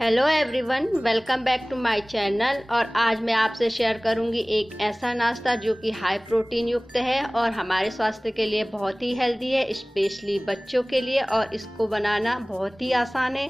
Hello everyone welcome back to my channel और आज मैं आपसे शेयर करूँगी एक ऐसा नाश्ता जो कि हाई प्रोटीन युक्त है और हमारे स्वास्थ्य के लिए बहुत ही हेल्दी है स्पेशली बच्चों के लिए और इसको बनाना बहुत ही आसान है।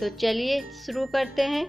तो चलिए शुरू करते हैं।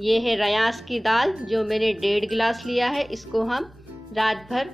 ये है रयास की दाल जो मैंने डेढ़ गिलास लिया है, इसको हम रात भर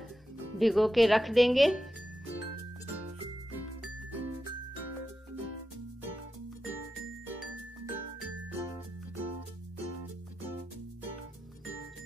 भिगो के रख देंगे।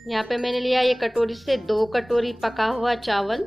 यहाँ पे मैंने लिया ये कटोरी से दो कटोरी पका हुआ चावल।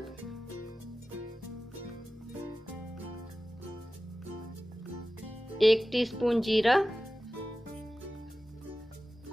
एक टीस्पून जीरा,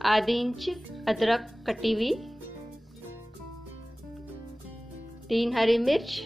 आधी इंच अदरक कटी हुई, तीन हरी मिर्च,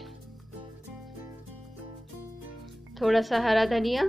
थोड़ा सा हरा धनिया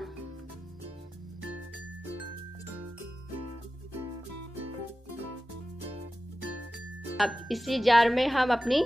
अब इसी जार में हम अपनी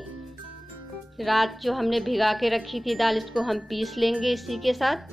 रात जो हमने भिगा के रखी थी दाल, इसको हम पीस लेंगे इसी के साथ।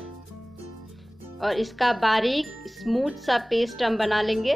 और इसका बारीक, स्मूथ सा पेस्ट हम बना लेंगे।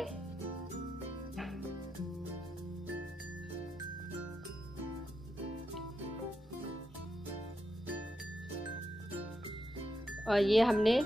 और ये हमने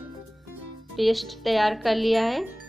पेस्ट तैयार कर लिया है।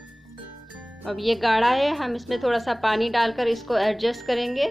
अब ये गाढ़ा है, हम इसमें थोड़ा सा पानी डालकर इसको एडजस्ट करेंगे।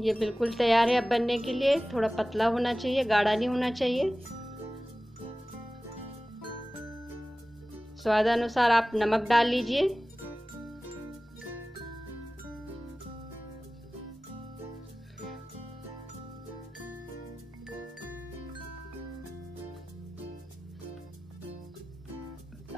ये बिल्कुल तैयार है अब बनने के लिए, थोड़ा पतला होना चाहिए, गाढ़ा नहीं होना चाहिए। स्वादानुसार आप नमक डाल लीजिए।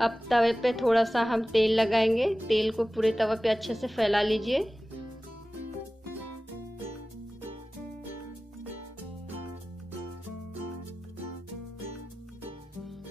अब तवे पे थोड़ा सा हम तेल लगाएँगे। तेल को पूरे तवे पे अच्छे से फैला लीजिए।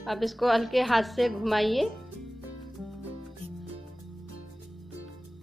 अब इसको हल्के हाथ से घुमाइए।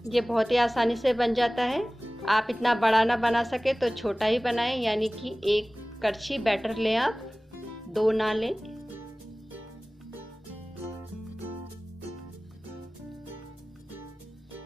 ये बहुत ही आसानी से बन जाता है। आप इतना बड़ा ना बना सके तो छोटा ही बनाएँ, यानी कि एक करछी बैटर लें आप, दो ना लें।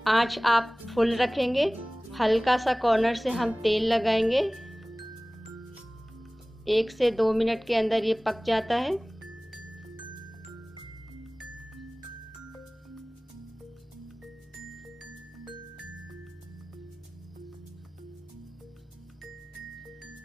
आँच आप फुल रखेंगे, हल्का सा कॉर्नर से हम तेल लगाएँगे। एक से दो मिनट के अंदर ये पक जाता है।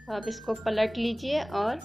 अब इसको पलट लीजिए और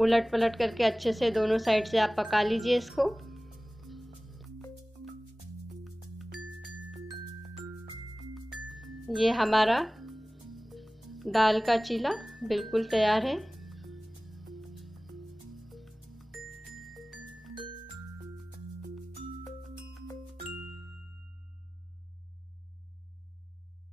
उलट पलट करके अच्छे से दोनों साइड से आप पका लीजिए इसको। ये हमारा दाल का चीला बिल्कुल तैयार है।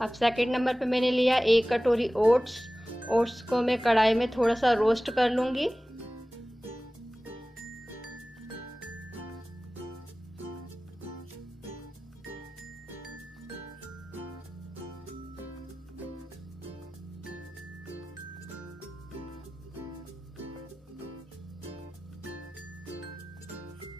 अब सेकंड नंबर पे मैंने लिया एक कटोरी ओट्स। ओट्स को मैं कढ़ाई में थोड़ा सा रोस्ट कर लूँगी।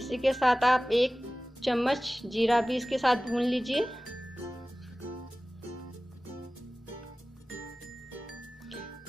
इसी के साथ आप एक चम्मच जीरा भी इसके साथ भून लीजिए।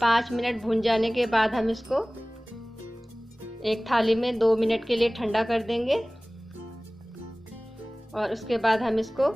पाँच मिनट भून जाने के बाद हम इसको एक थाली में दो मिनट के लिए ठंडा कर देंगे और उसके बाद हम इसको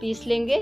पीस लेंगे।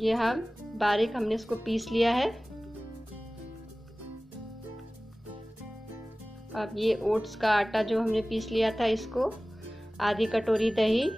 ये हम बारीक हमने इसको पीस लिया है। अब ये ओट्स का आटा जो हमने पीस लिया था इसको, आधी कटोरी दही।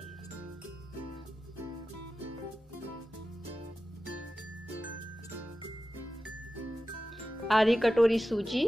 आधी कटोरी सूजी।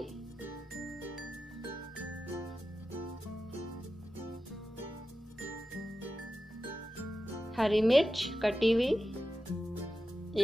हरी मिर्च कटी हुई,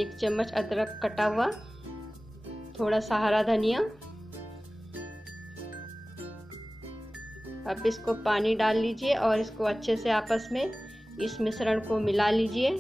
एक चम्मच अदरक कटा हुआ, थोड़ा सा हरा धनिया। अब इसको पानी डाल लीजिए और इसको अच्छे से आपस में इस मिश्रण को मिला लीजिए।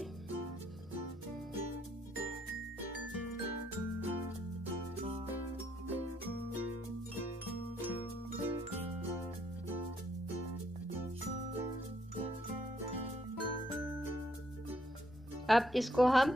अब इसको हम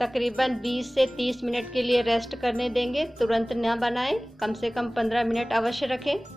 तकरीबन 20 से 30 मिनट के लिए रेस्ट करने देंगे। तुरंत ना बनाएँ, कम से कम 15 मिनट अवश्य रखें।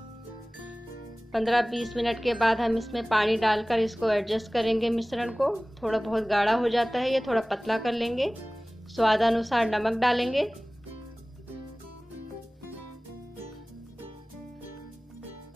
15-20 मिनट के बाद हम इसमें पानी डालकर इसको एडजस्ट करेंगे मिश्रण को। थोड़ा बहुत गाढ़ा हो जाता है ये, थोड़ा पतला कर लेंगे। स्वादानुसार नमक डालेंगे।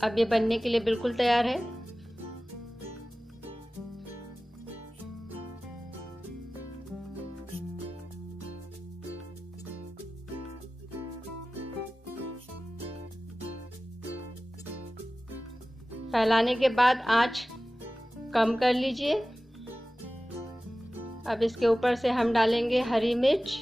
अब ये बनने के लिए बिल्कुल तैयार है। फैलाने के बाद आँच कम कर लीजिए। अब इसके ऊपर से हम डालेंगे हरी मिर्च,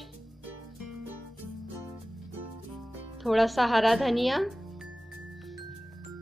थोड़ा सा हरा धनिया,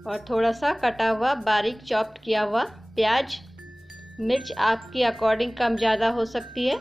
और थोड़ा सा कटा हुआ बारीक चॉप्ड किया हुआ प्याज। मिर्च आपकी अकॉर्डिंग कम ज़्यादा हो सकती है।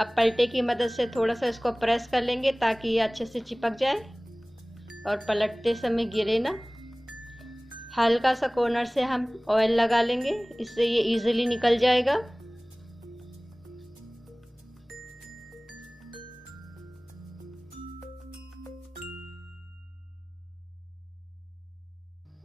अब पलटे की मदद से थोड़ा सा इसको प्रेस कर लेंगे ताकि ये अच्छे से चिपक जाए और पलटते समय गिरे ना। हल्का सा कॉर्नर से हम ऑयल लगा लेंगे, इससे ये इजीली निकल जाएगा।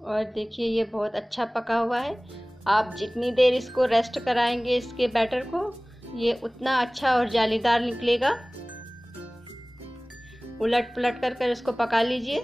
और देखिए ये बहुत अच्छा पका हुआ है। आप जितनी देर इसको रेस्ट कराएँगे इसके बैटर को ये उतना अच्छा और जालीदार निकलेगा। उलट पुलट कर कर इसको पका लीजिए।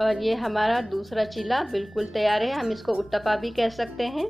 और ये हमारा दूसरा चीला बिल्कुल तैयार है। हम इसको उत्तपा भी कह सकते हैं।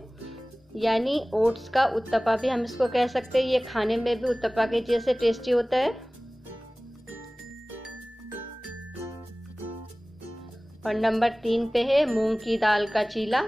यानी ओट्स का उत्तपा भी हम इसको कह सकते हैं। ये खाने में भी उत्तपा के जैसे टेस्टी होता है। और नंबर तीन पे है मूंग की दाल का चीला।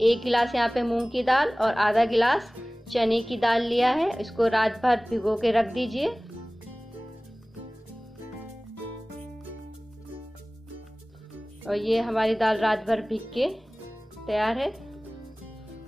एक गिलास यहाँ पे मूंग की दाल और आधा गिलास चने की दाल लिया है। इसको रात भर भिगो के रख दीजिए। और ये हमारी दाल रात भर भीग के तैयार है।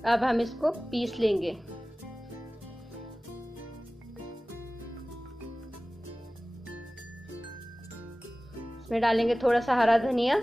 अब हम इसको पीस लेंगे। इसमें डालेंगे थोड़ा सा हरा धनिया,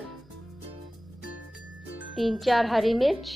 तीन चार हरी मिर्च,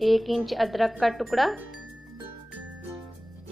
एक इंच अदरक का टुकड़ा,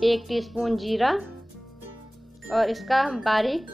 एक टीस्पून जीरा और इसका हम बारीक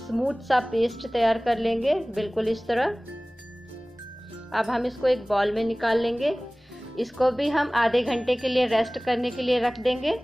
स्मूथ सा पेस्ट तैयार कर लेंगे बिल्कुल इस तरह। अब हम इसको एक बॉल में निकाल लेंगे। इसको भी हम आधे घंटे के लिए रेस्ट करने के लिए रख देंगे।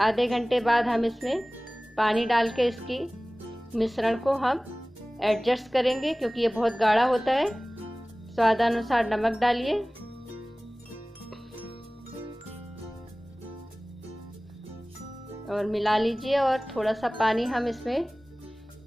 आधे घंटे बाद हम इसमें पानी डाल के इसकी मिश्रण को हम एडजस्ट करेंगे, क्योंकि ये बहुत गाढ़ा होता है। स्वादानुसार नमक डालिए। और मिला लीजिए, और थोड़ा सा पानी हम इसमें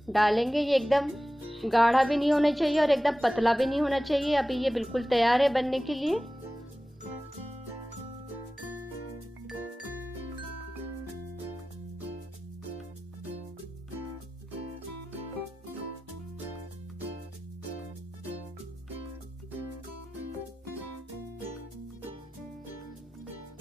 डालेंगे। ये एकदम गाढ़ा भी नहीं होना चाहिए और एकदम पतला भी नहीं होना चाहिए। अभी ये बिल्कुल तैयार है बनने के लिए।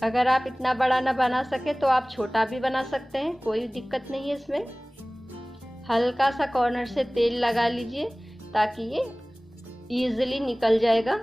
अगर आप इतना बड़ा ना बना सके तो आप छोटा भी बना सकते हैं, कोई दिक्कत नहीं है इसमें। हल्का सा कॉर्नर से तेल लगा लीजिए ताकि ये इजीली निकल जाएगा।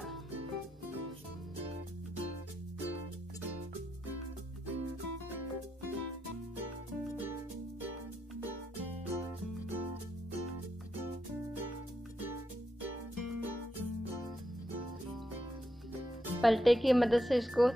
पलटे की मदद से इसको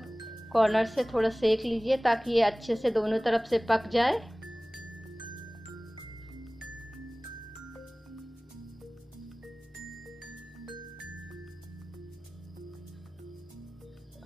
कॉर्नर से थोड़ा सेक लीजिए ताकि ये अच्छे से दोनों तरफ़ से पक जाए।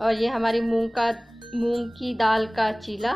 और ये हमारी मूंग का, मूंग की दाल का चीला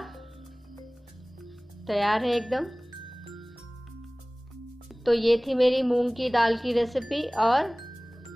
तैयार है एकदम। तो ये थी मेरी मूंग की दाल की रेसिपी और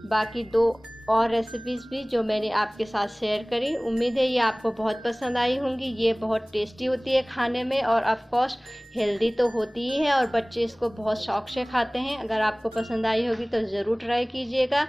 बाकी दो और रेसिपीज़ भी जो मैंने आपके साथ शेयर करी। उम्मीद है ये आपको बहुत पसंद आई होंगी। ये बहुत टेस्टी होती है खाने में और अफकोर्स हेल्दी तो होती ही है और बच्चे इसको बहुत शौक से खाते हैं। अगर आपको पसंद आई होगी तो ज़रूर ट्राई कीजिएगा।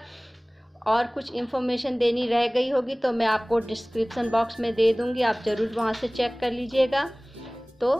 और कुछ इन्फॉर्मेशन देनी रह गई होगी तो मैं आपको डिस्क्रिप्सन बॉक्स में दे दूँगी। आप ज़रूर वहाँ से चेक कर लीजिएगा। तो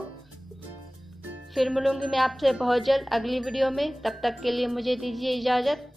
फिर मिलूँगी मैं आपसे बहुत जल्द अगली वीडियो में। तब तक के लिए मुझे दीजिए इजाज़त।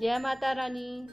जय माता रानी।